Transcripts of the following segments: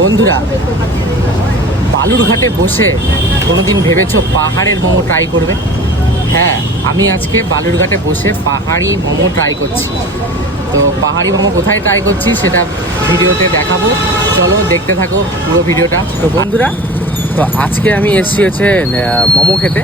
বন্ধুরা, বালুরঘাটে বসে কোনোদিন ভেবেছো পাহাড়ের মোমো ট্রাই করবে? হ্যাঁ আমি আজকে বালুরঘাটে বসে পাহাড়ি মোমো ট্রাই করছি। তো পাহাড়ি মোমো কোথায় ট্রাই করছি সেটা ভিডিওতে দেখাবো। চলো দেখতে থাকো পুরো ভিডিওটা। তো বন্ধুরা, তো আজকে আমি এসেছি হচ্ছে মোমো খেতে।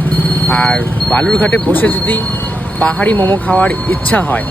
আর বালুরঘাটে বসে যদি পাহাড়ি মোমো খাওয়ার ইচ্ছা হয়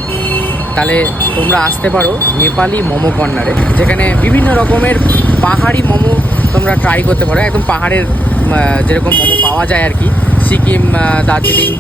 তাহলে তোমরা আসতে পারো নেপালি মোমো কর্নারে, যেখানে বিভিন্ন রকমের পাহাড়ি মোমো তোমরা ট্রাই করতে পারো। একদম পাহাড়ের যেরকম মোমো পাওয়া যায় আর কি। সিকিম দার্জিলিং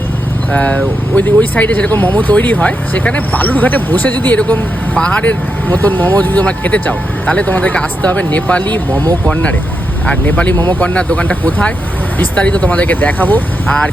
ওই ওই সাইডে যেরকম মোমো তৈরি হয়, সেখানে বালুরঘাটে বসে যদি এরকম পাহাড়ের মতন মোমো যদি তোমরা খেতে চাও, তাহলে তোমাদেরকে আসতে হবে নেপালি মোমো কর্নারে। আর নেপালি মোমো কর্নার দোকানটা কোথায়, বিস্তারিত তোমাদেরকে দেখাবো। আর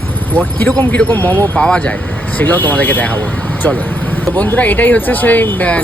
কীরকম কীরকম মোমো পাওয়া যায়, সেগুলোও তোমাদেরকে দেখাবো। চলো। তো বন্ধুরা এটাই হচ্ছে সেই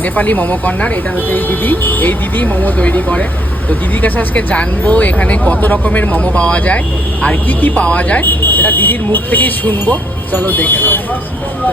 নেপালি মোমো কর্নার এটা হচ্ছে এই দিদি। এই দিদি মোমো তৈরি করে। তো দিদির কাছে আজকে জানব এখানে কত রকমের মোমো পাওয়া যায় আর কি কি পাওয়া যায় সেটা দিদির মুখ থেকেই শুনব। চলো দেখে নাও।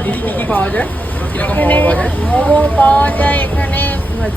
দিদি কি কি পাওয়া যায়? কীরকম মোমো পাওয়া যায়? মোমো পাওয়া যায় এখানে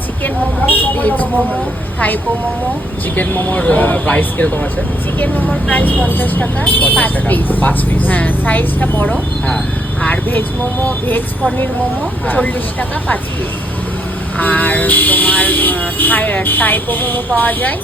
চিকেন মোমো ভেজ মোমো। থাইপো মোমো। চিকেন মোমোর প্রাইস কীরকম আছে? চিকেন মোমোর প্রাইস পঞ্চাশ টাকা। পিস পাঁচ পিস হ্যাঁ সাইজটা বড়। হ্যাঁ। আর ভেজ মোমো ভেজ পনির মোমো হ্যাঁ। চল্লিশ টাকা পাঁচ পিস আর তোমার টাইপো মোমো পাওয়া যায়।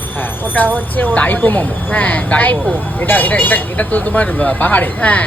ওটা হচ্ছে টাইপো মোমো? হ্যাঁ টাইপো টাইপো এটা এটা এটা এটা তো তোমার পাহাড়ে? হ্যাঁ।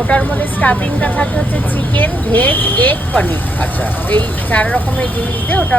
ওটার মধ্যে স্টাফিংটা থাকে হচ্ছে চিকেন ভেজ এগ পনির। আচ্ছা। এই চার রকমের জিনিস দিয়ে ওটা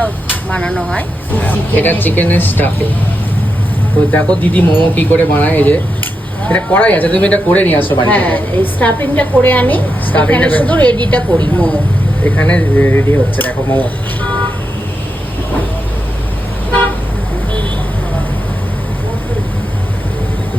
বানানো হয়। এটা চিকেনের স্টাফিং তো দেখো দিদি মোমো কি করে বানায় যে। এটা করাই আছে তুমি এটা করে নিয়ে আসো বাড়ি। হ্যাঁ এই স্টাফিংটা করে আনি এখানে শুধু রেডিটা করি মোমো। এখানে রেডি হচ্ছে দেখো মোমো।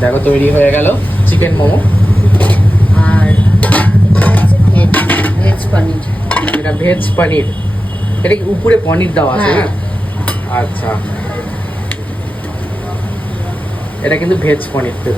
দেখো তৈরি হয়ে গেল চিকেন মোমো। আর ভেজ পনির। এটা ভেজ পনির। এটা কি উপরে পনির দেওয়া আছে হ্যাঁ। না আচ্ছা। এটা কিন্তু ভেজ পনির তো।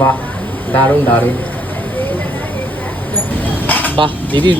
বাহ দারুণ দারুণ। বাহ দিদি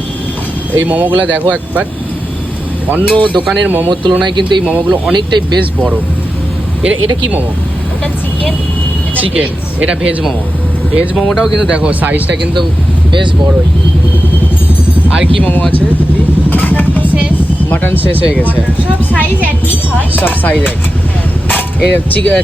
এই মোমোগুলো দেখো একবার। অন্য দোকানের মোমোর তুলনায় কিন্তু এই মোমোগুলো অনেকটাই বেশ বড়। এটা এটা কি মোমো? চিকেন চিকেন এটা ভেজ মোমো। ভেজ মোমোটাও কিন্তু দেখো সাইজটা কিন্তু বেশ বড়ই। আর কি মোমো আছে? দিদি? মাটন শেষ হয়ে গেছে। সব সাইজ একই হয়। সব সাইজ এক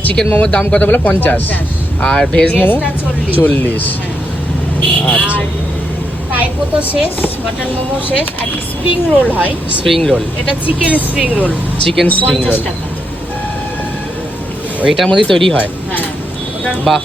চিকেন মোমোর দাম কত বলে? পঞ্চাশ। আর ভেজ মোমো চল্লিশ। হ্যাঁ। আচ্ছা। তো শেষ মটন মোমো শেষ আর স্প্রিং রোল হয়। স্প্রিং রোল এটা chicken spring roll chicken spring roll এটার তৈরি হয়? হ্যাঁ বাহ।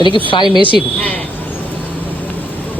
এটা কি ফ্রাই মেশিন হ্যাঁ।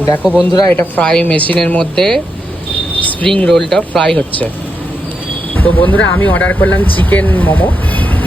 দেখো বন্ধুরা এটা ফ্রাই মেশিনের মধ্যে স্প্রিং রোলটা ফ্রাই হচ্ছে। তো বন্ধুরা আমি অর্ডার করলাম চিকেন মোমো।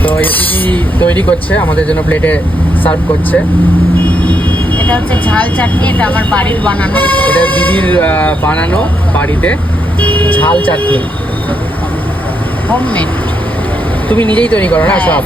তো এই দিদি তৈরি করছে? আমাদের জন্য প্লেটে সার্ভ করছে। এটা হচ্ছে ঝাল চাটনি এটা আমার বাড়ির বানানো। এটা দিদির বানানো বাড়িতে ঝাল চাটনি। হোমমেড তুমি নিজেই তৈরি করো না সব?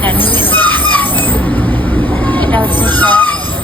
এটা হচ্ছে সস।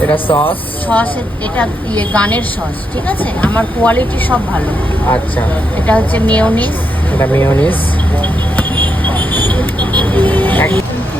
এটা সস? সস এটা ইয়ে গানের সস ঠিক আছে? আমার কোয়ালিটি সব ভালো। আচ্ছা। এটা হচ্ছে মেয়োনিজ এটা মিওনিস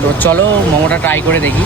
তো চলো মোমোটা ট্রাই করে দেখি।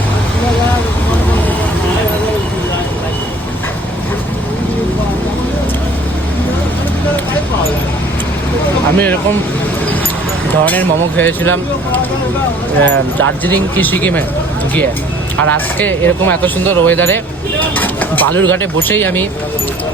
আমি এরকম ধরনের মোমো খেয়েছিলাম দার্জিলিং কি সিকিমে গিয়ে। আর আজকে এরকম এত সুন্দর ওয়েদারে বালুরঘাটে বসেই আমি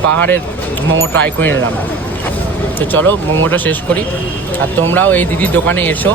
পাহাড়ের মোমো ট্রাই করে নিলাম। তো চলো মোমোটা শেষ করি। আর তোমরাও এই দিদির দোকানে এসো।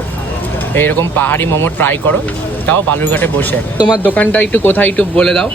এইরকম পাহাড়ি মোমো ট্রাই করো তাও বালুরঘাটে বসে। তোমার দোকানটা একটু কোথায় একটু বলে দাও।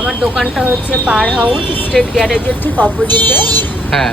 আমার দোকানটা হচ্ছে পার হাউস স্টেট গ্যারেজের ঠিক অপোজিটে। হ্যাঁ।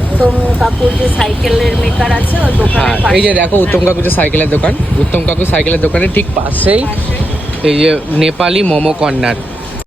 উত্তম কাকুর যে সাইকেলের মেকার আছে ওই হ্যাঁ দোকানের এই যে দেখো উত্তম কাকুর যে সাইকেলের দোকান। উত্তম কাকুর সাইকেলের দোকানের ঠিক পাশেই এই যে নেপালি মোমো কর্নার।